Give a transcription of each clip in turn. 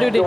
แกดูดิ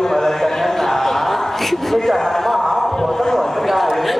ไม่จ่ายมาหาผัวสักหน่อยไม่ได้เลย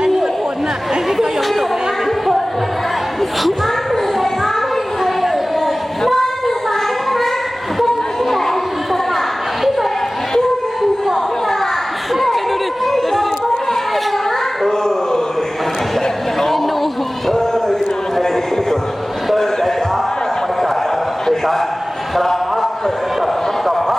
อันนี้ผลอะไอันนี้ก็ยกตัวเอง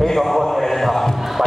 มีสองคนเลยนะครับไป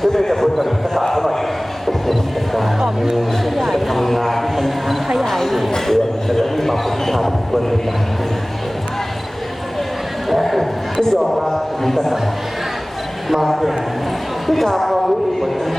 ที่ไม่จะคุยกับภาษาเขาหน่อยอ๋อมขยายทำงานขยายดิเดือนแต่ละที่มาฝึกทำวันนี้และที่ยอมรับมีภาษามาเพื่อวิชาความรู้ดีกว่าฉัน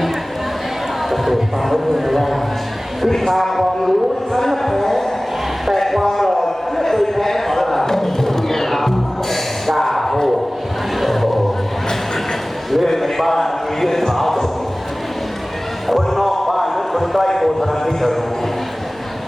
จะเกิดฟังไว้เพื่อนว่าวิชาความรู้ฉันแพ้แต่ความหล่อไม่เคย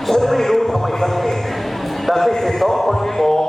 ฉันไม่รู้ทำไมสังเกตแต่ที่สิบสองคนนี้บอก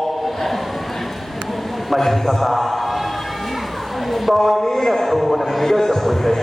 ไม่ถึงสตาตอนนี้เนี่ยครูเนี่ยมีเรื่องจะคุยเลย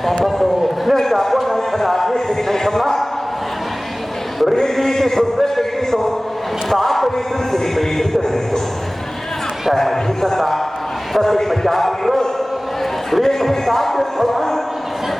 แต่ก็ครูเนื่องจากว่าในขณะนี้สิทธิ์ในสำนักเรียนดีที่สุดและเก่งที่สุดสามปีถึงสี่ปีถึงจะเรียนจบแต่ไม่ถึงสตาร์สติปัญญาไมีเลิกเรียนเพียงสามเดือนเท่านั้น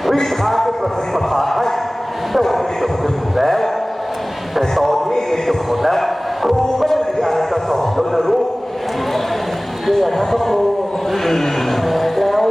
วิชาที่ประสิทธิ์ประสาทให้เจ้าเรียนจบถึงแล้ว แต่ตอนนี้เรียนจบหมดแล้ว ครูไม่ได้มีอะไรจะสอนแล้วนะลูกเดือดครับพ่อครูแล้ว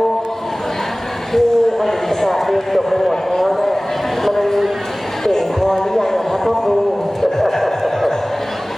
ที่อดีตศาสตร์เรียนจบไปหมดแล้วเนี่ยมันเก่งพอหรือยังอะครับพ่อครู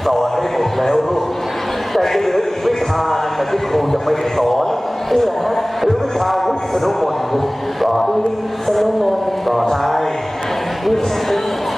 สอนให้หมดแล้วลูกแต่จะเหลืออีกวิชาหนึงนะที่ครูจะไม่ได้สอนเดือดครับคือวิชาวิศนุมนต์ลูกก็วิสนุมนต์ก็ใช่วิชา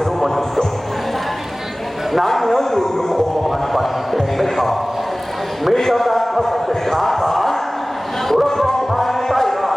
วิชาวิศนุมนจบน้ำเนื้ออยู่อยู่คงประมาณปันแข่งไม่ขาดมีกำลังเขาเจ็ดขาสารรับรองภายในใต้ว่า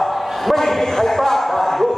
ไม่มีใครบ้าตายลูก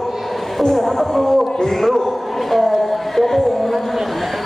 เดือดครับพ่อครูจริงลูกเออแล้วได้ยังไง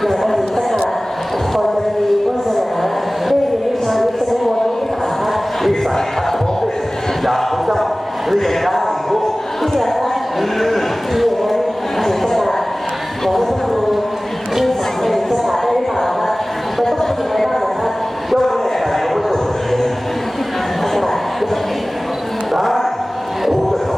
อย่างอดีตศาสตร์พอจะมี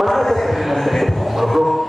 มันไม่ใช่เป็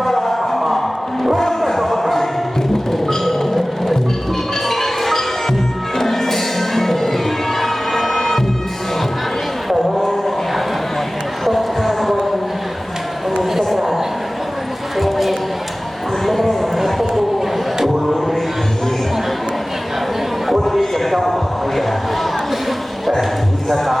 แต่มีสตา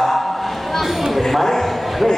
เห็นไหมนี่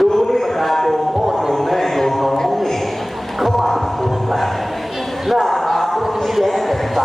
ดูนี่บรรดาโยมพ่อโยมแม่โยมน้องนี่เขามาดูกันหน้าตาพวกนี้แย้มแต่ใส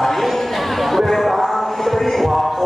เวลามีจะไม่หวาดโค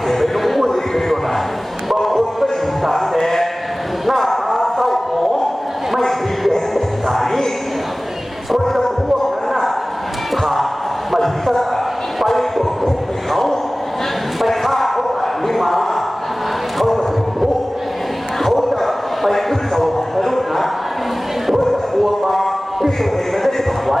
วงมาพิสูจน์เองไม่ได้ทำไว้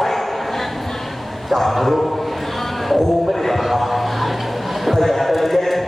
จับรู้ครูไม่ได้ทำเราถ้าอยากจะเรียน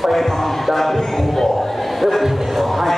ไปทำตามที่ครูบอกแล้วครูจะสอนให้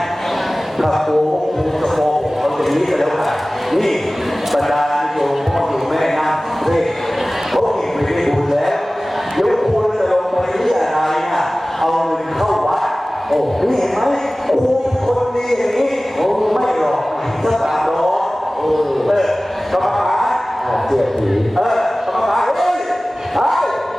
ถ้าครูครูจะมองผมตรงนี้ก็แล้วกันนี่บรรดา